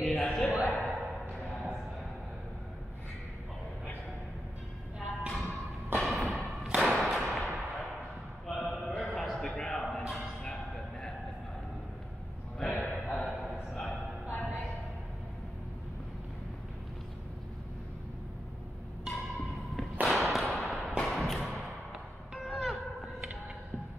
thì là xếp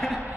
Seven,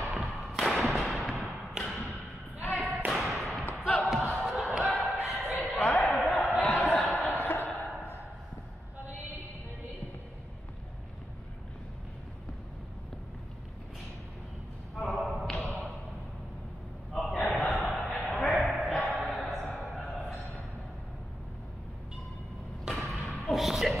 Oh, One